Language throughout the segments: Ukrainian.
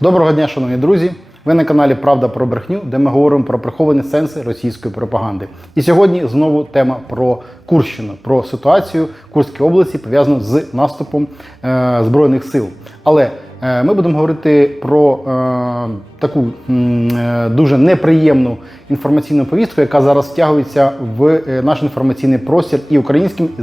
Доброго дня, шановні друзі! Ви на каналі Правда про брехню, де ми говоримо про приховані сенси російської пропаганди. І сьогодні знову тема про Курщину, про ситуацію в Курській області пов'язану з наступом е, збройних сил. Але ми будемо говорити про е, таку е, дуже неприємну інформаційну повістку, яка зараз втягується в е, наш інформаційний простір і українським, і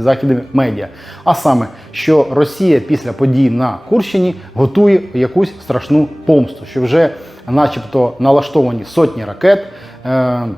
західними медіа. А саме, що Росія після подій на Курщині готує якусь страшну помсту, що вже, начебто, налаштовані сотні ракет, е,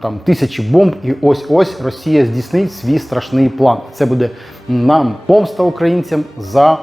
там тисячі бомб, і ось ось Росія здійснить свій страшний план. Це буде нам помста українцям за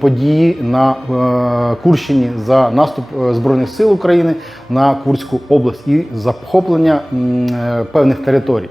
події на е, Курщині за наступ е, збройних сил України на Курську область і захоплення е, певних територій.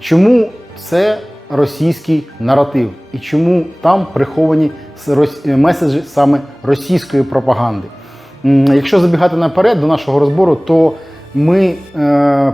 Чому це російський наратив і чому там приховані меседжі саме російської пропаганди? Якщо забігати наперед до нашого розбору, то ми,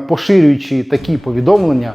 поширюючи такі повідомлення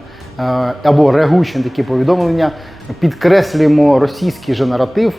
або реагуючи на такі повідомлення, підкреслюємо російський же наратив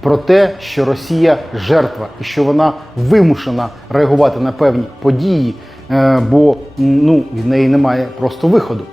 про те, що Росія жертва і що вона вимушена реагувати на певні події, е, бо ну, від неї немає просто виходу.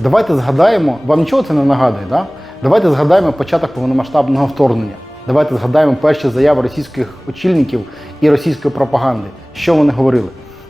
Давайте згадаємо, вам нічого це не нагадує, да? Давайте згадаємо початок повномасштабного вторгнення. Давайте згадаємо перші заяви російських очільників і російської пропаганди. Що вони говорили?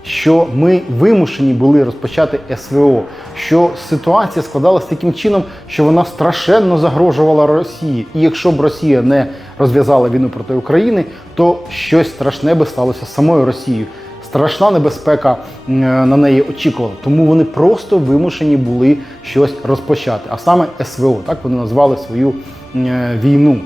Що ми вимушені були розпочати СВО, що ситуація складалася таким чином, що вона страшенно загрожувала Росії. І якщо б Росія не розв'язала війну проти України, то щось страшне би сталося самою Росією. Страшна небезпека на неї очікувала. Тому вони просто вимушені були щось розпочати. А саме СВО, так вони назвали свою е, війну,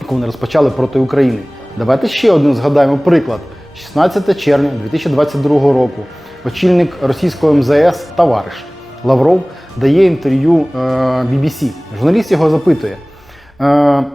яку вони розпочали проти України. Давайте ще один згадаємо приклад. 16 червня 2022 року очільник російського МЗС товариш Лавров дає інтерв'ю е, BBC. Журналіст його запитує: е,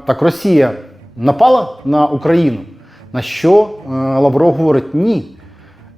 так, Росія напала на Україну. На що е, Лавров говорить ні.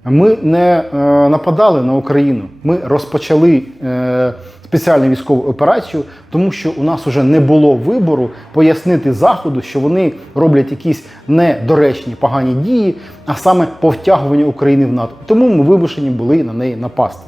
Ми не е, нападали на Україну. Ми розпочали е, спеціальну військову операцію, тому що у нас вже не було вибору пояснити Заходу, що вони роблять якісь недоречні погані дії, а саме по втягуванню України в НАТО. Тому ми вимушені були на неї напасти.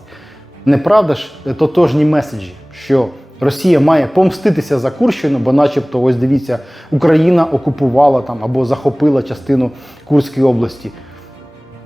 Неправда ж е, тотожні меседжі, що Росія має помститися за Курщину, бо, начебто, ось дивіться, Україна окупувала там або захопила частину Курської області.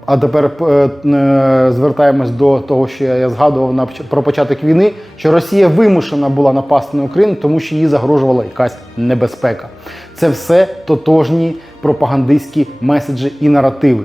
А тепер е, е, звертаємось до того, що я згадував на про початок війни, що Росія вимушена була напасти на Україну, тому що їй загрожувала якась небезпека. Це все тотожні пропагандистські меседжі і наративи.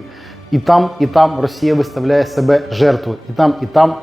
І там, і там Росія виставляє себе жертвою, і там, і там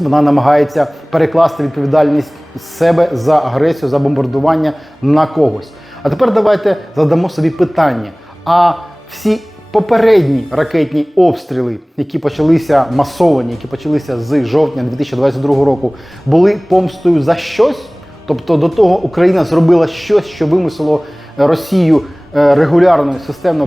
вона намагається перекласти відповідальність себе за агресію, за бомбардування на когось. А тепер давайте задамо собі питання: а всі попередні ракетні обстріли, які почалися масовані, які почалися з жовтня 2022 року, були помстою за щось? Тобто до того Україна зробила щось, що вимусило Росію е, регулярно і системно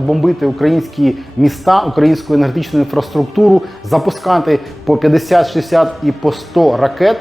бомбити українські міста, українську енергетичну інфраструктуру, запускати по 50, 60 і по 100 ракет.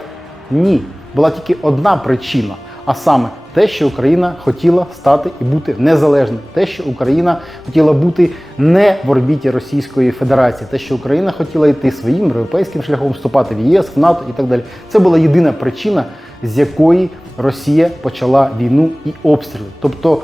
Ні, була тільки одна причина, а саме те, що Україна хотіла стати і бути незалежною, те, що Україна хотіла бути не в орбіті Російської Федерації, те, що Україна хотіла йти своїм європейським шляхом, вступати в ЄС, в НАТО і так далі. Це була єдина причина, з якої Росія почала війну і обстріли. Тобто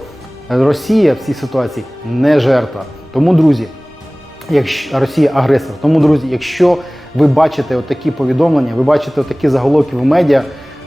Росія в цій ситуації не жертва. Тому, друзі, якщо Росія агресор. Тому, друзі, якщо ви бачите отакі повідомлення, ви бачите отакі заголовки в медіа,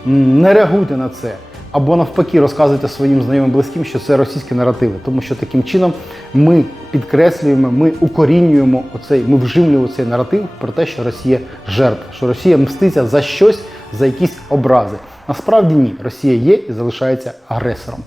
не реагуйте на це. Або навпаки, розказуйте своїм знайомим близьким, що це російські наративи, тому що таким чином ми підкреслюємо, ми укорінюємо оцей, ми вживлюємо цей наратив про те, що Росія жертва, що Росія мститься за щось, за якісь образи. Насправді ні, Росія є і залишається агресором.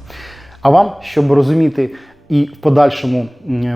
А вам, щоб розуміти і в подальшому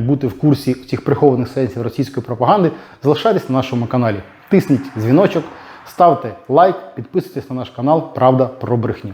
бути в курсі цих прихованих сенсів російської пропаганди, залишайтесь на нашому каналі. Тисніть дзвіночок, ставте лайк, підписуйтесь на наш канал Правда про брехню.